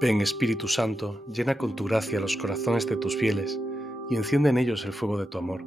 Ven Espíritu Santo, llena con tu gracia los corazones de tus fieles y enciende en ellos el fuego de tu amor.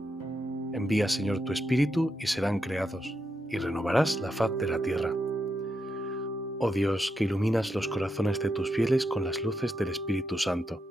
Envía Señor tu Espíritu y serán creados, y renovarás la faz de la tierra. Oh Dios, que iluminas los corazones de tus fieles con las luces del Espíritu Santo,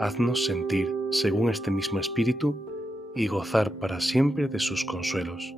haznos sentir, según este mismo Espíritu, y gozar para siempre de sus consuelos.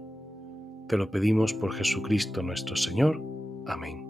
Te lo pedimos por Jesucristo nuestro Señor. Amén.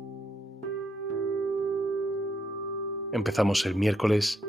Empezamos el miércoles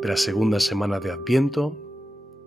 de la segunda semana de Adviento.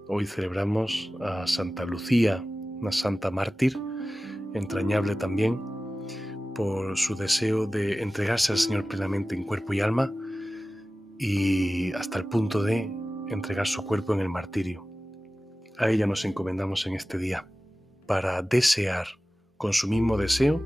Hoy celebramos a Santa Lucía, una santa mártir, entrañable también por su deseo de entregarse al Señor plenamente en cuerpo y alma y hasta el punto de entregar su cuerpo en el martirio. A ella nos encomendamos en este día para desear con su mismo deseo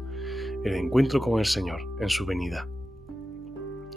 el encuentro con el Señor en su venida.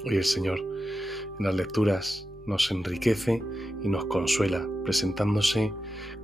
Hoy el Señor en las lecturas nos enriquece y nos consuela, presentándose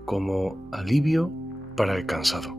como alivio para el cansado.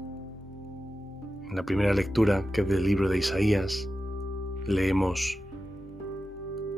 En la primera lectura, que es del libro de Isaías, leemos,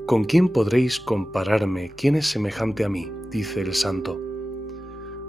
¿Con quién podréis compararme? ¿Quién es semejante a mí? dice el santo.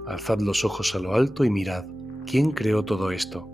Alzad los ojos a lo alto y mirad, ¿quién creó todo esto?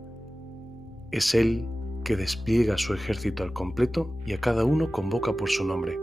Es Él que despliega su ejército al completo y a cada uno convoca por su nombre.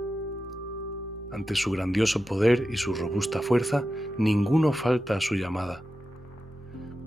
Ante su grandioso poder y su robusta fuerza, ninguno falta a su llamada.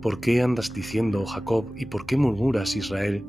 ¿Por qué andas diciendo, oh Jacob, y por qué murmuras, Israel?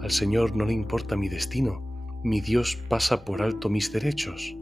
Al Señor no le importa mi destino, mi Dios pasa por alto mis derechos.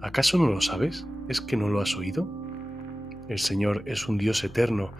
¿Acaso no lo sabes? ¿Es que no lo has oído? El Señor es un Dios eterno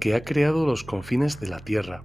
que ha creado los confines de la tierra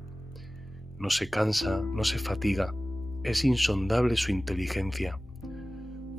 no se cansa, no se fatiga, es insondable su inteligencia.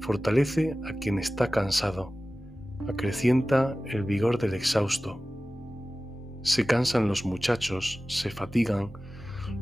Fortalece a quien está cansado, acrecienta el vigor del exhausto. Se cansan los muchachos, se fatigan,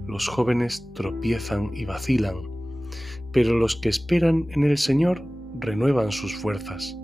los jóvenes tropiezan y vacilan, pero los que esperan en el Señor renuevan sus fuerzas,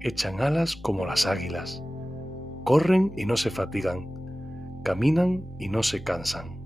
echan alas como las águilas, corren y no se fatigan, caminan y no se cansan.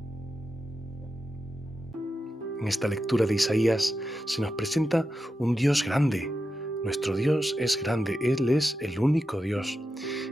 En esta lectura de Isaías se nos presenta un Dios grande. Nuestro Dios es grande, Él es el único Dios,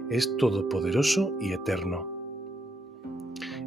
es todopoderoso y eterno.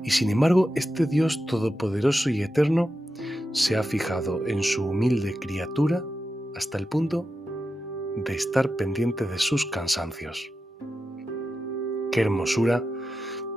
Y sin embargo, este Dios todopoderoso y eterno se ha fijado en su humilde criatura hasta el punto de estar pendiente de sus cansancios. Qué hermosura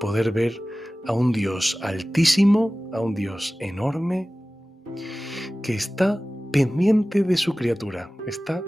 poder ver a un Dios altísimo, a un Dios enorme, que está pendiente de su criatura, está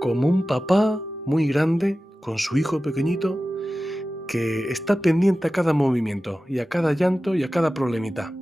como un papá muy grande con su hijo pequeñito que está pendiente a cada movimiento y a cada llanto y a cada problemita.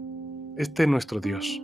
Este es nuestro Dios,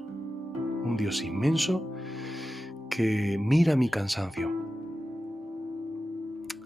un Dios inmenso que mira mi cansancio.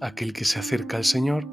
Aquel que se acerca al Señor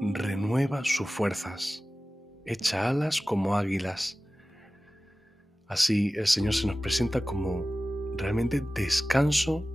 renueva sus fuerzas, echa alas como águilas, Así el Señor se nos presenta como realmente descanso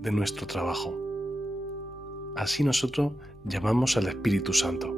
de nuestro trabajo. Así nosotros llamamos al Espíritu Santo,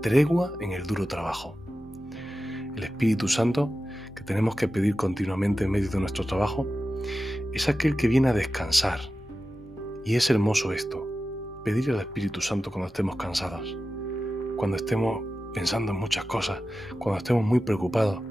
tregua en el duro trabajo. El Espíritu Santo que tenemos que pedir continuamente en medio de nuestro trabajo es aquel que viene a descansar. Y es hermoso esto, pedir al Espíritu Santo cuando estemos cansados, cuando estemos pensando en muchas cosas, cuando estemos muy preocupados,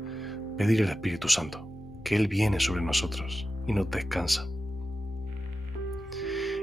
pedir al Espíritu Santo, que Él viene sobre nosotros y nos descansa.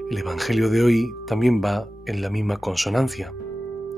El Evangelio de hoy también va en la misma consonancia,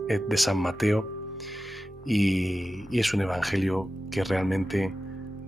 es de San Mateo y, y es un Evangelio que realmente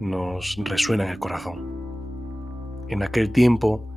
nos resuena en el corazón. En aquel tiempo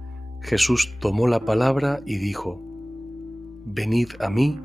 Jesús tomó la palabra y dijo, Venid a mí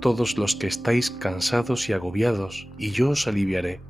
todos los que estáis cansados y agobiados, y yo os aliviaré.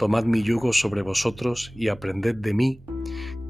Tomad mi yugo sobre vosotros y aprended de mí,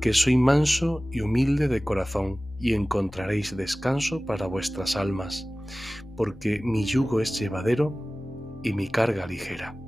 que soy manso y humilde de corazón, y encontraréis descanso para vuestras almas, porque mi yugo es llevadero y mi carga ligera.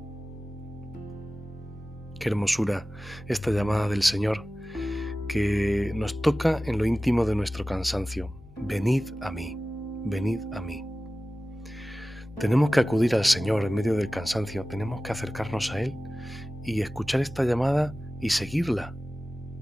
Qué hermosura esta llamada del Señor, que nos toca en lo íntimo de nuestro cansancio. Venid a mí, venid a mí. Tenemos que acudir al Señor en medio del cansancio, tenemos que acercarnos a Él y escuchar esta llamada y seguirla.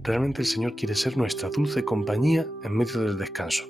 realmente el Señor quiere ser nuestra dulce compañía en medio del descanso.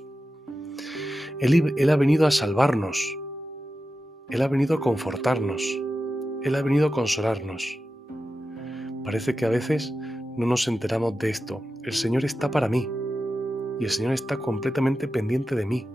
Él, ha venido a salvarnos, Él ha venido a confortarnos, Él ha venido a consolarnos. Parece que a veces no nos enteramos de esto. El Señor está para mí y el Señor está completamente pendiente de mí.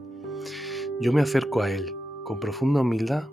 Yo me acerco a Él con profunda humildad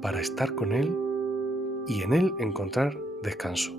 para estar con Él y en Él encontrar descanso.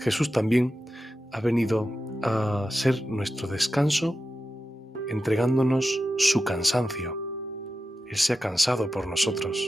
Jesús también ha venido a ser nuestro descanso entregándonos su cansancio. Él se ha cansado por nosotros.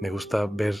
Me gusta ver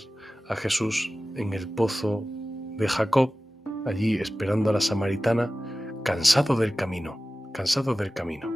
a Jesús en el pozo de Jacob, allí esperando a la samaritana, cansado del camino, cansado del camino.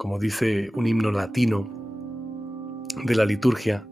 Como dice un himno latino de la liturgia,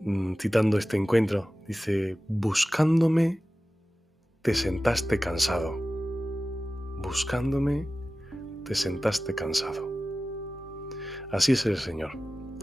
mm, citando este encuentro, dice, buscándome te sentaste cansado, buscándome te sentaste cansado. Así es el Señor,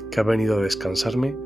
que ha venido a descansarme,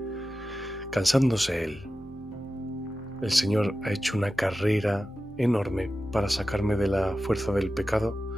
cansándose Él, el Señor ha hecho una carrera enorme para sacarme de la fuerza del pecado.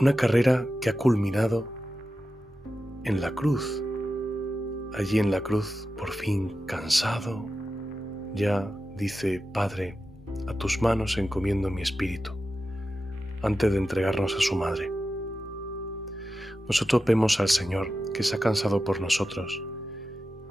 Una carrera que ha culminado en la cruz. Allí en la cruz, por fin cansado, ya dice, Padre, a tus manos encomiendo mi espíritu, antes de entregarnos a su madre. Nosotros vemos al Señor que se ha cansado por nosotros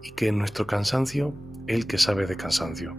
y que en nuestro cansancio él que sabe de cansancio.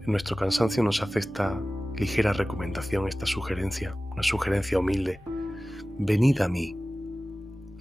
En nuestro cansancio nos hace esta ligera recomendación, esta sugerencia, una sugerencia humilde. Venid a mí,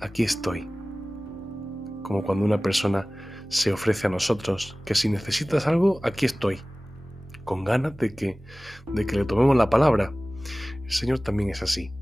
aquí estoy. Como cuando una persona se ofrece a nosotros, que si necesitas algo, aquí estoy, con ganas de que, de que le tomemos la palabra. El Señor también es así.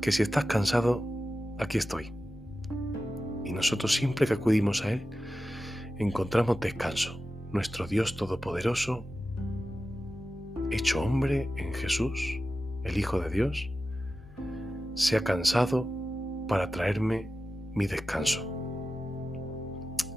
Que si estás cansado, aquí estoy. Y nosotros siempre que acudimos a Él, encontramos descanso. Nuestro Dios Todopoderoso, hecho hombre en Jesús, el Hijo de Dios, se ha cansado para traerme mi descanso.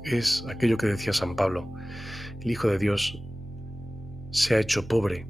Es aquello que decía San Pablo, el Hijo de Dios se ha hecho pobre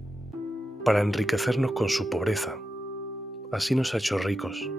para enriquecernos con su pobreza. Así nos ha hecho ricos.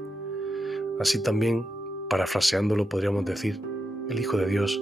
Así también, parafraseándolo, podríamos decir, el Hijo de Dios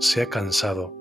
se ha cansado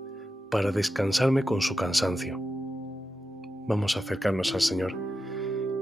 para descansarme con su cansancio. Vamos a acercarnos al Señor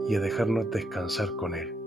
y a dejarnos descansar con Él.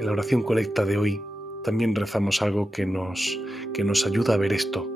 En la oración colecta de hoy también rezamos algo que nos, que nos ayuda a ver esto.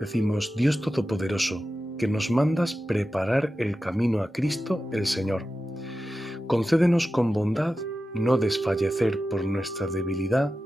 Decimos, Dios Todopoderoso, que nos mandas preparar el camino a Cristo el Señor. Concédenos con bondad no desfallecer por nuestra debilidad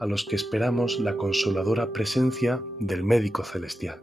a los que esperamos la consoladora presencia del médico celestial.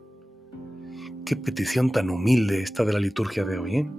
Qué petición tan humilde esta de la liturgia de hoy. ¿eh?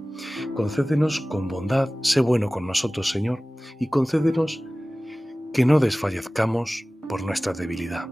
Concédenos con bondad, sé bueno con nosotros, Señor, y concédenos que no desfallezcamos por nuestra debilidad.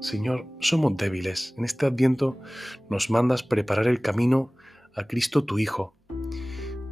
Señor, somos débiles. En este adviento nos mandas preparar el camino a Cristo tu Hijo.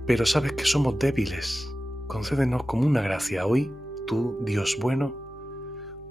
Pero sabes que somos débiles. Concédenos como una gracia hoy, tú, Dios bueno,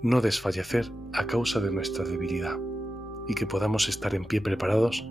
no desfallecer a causa de nuestra debilidad y que podamos estar en pie preparados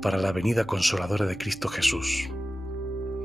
para la venida consoladora de Cristo Jesús,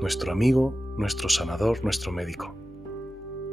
nuestro amigo, nuestro sanador, nuestro médico.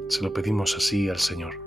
Se lo pedimos así al Señor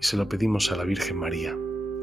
y se lo pedimos a la Virgen María,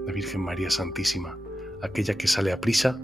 la Virgen María Santísima, aquella que sale a prisa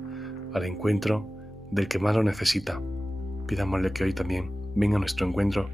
al encuentro del que más lo necesita. Pidámosle que hoy también venga a nuestro encuentro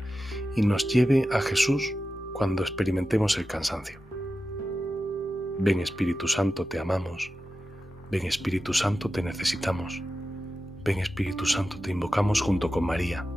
y nos lleve a Jesús cuando experimentemos el cansancio. Ven Espíritu Santo, te amamos. Ven Espíritu Santo, te necesitamos. Ven Espíritu Santo, te invocamos junto con María.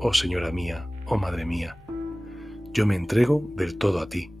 Oh Señora mía, oh Madre mía, yo me entrego del todo a ti,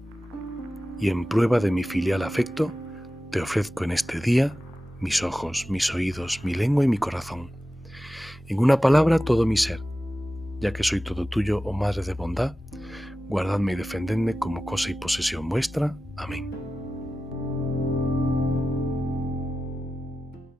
y en prueba de mi filial afecto, te ofrezco en este día mis ojos, mis oídos, mi lengua y mi corazón. En una palabra todo mi ser, ya que soy todo tuyo, oh Madre de bondad, guardadme y defendedme como cosa y posesión vuestra. Amén.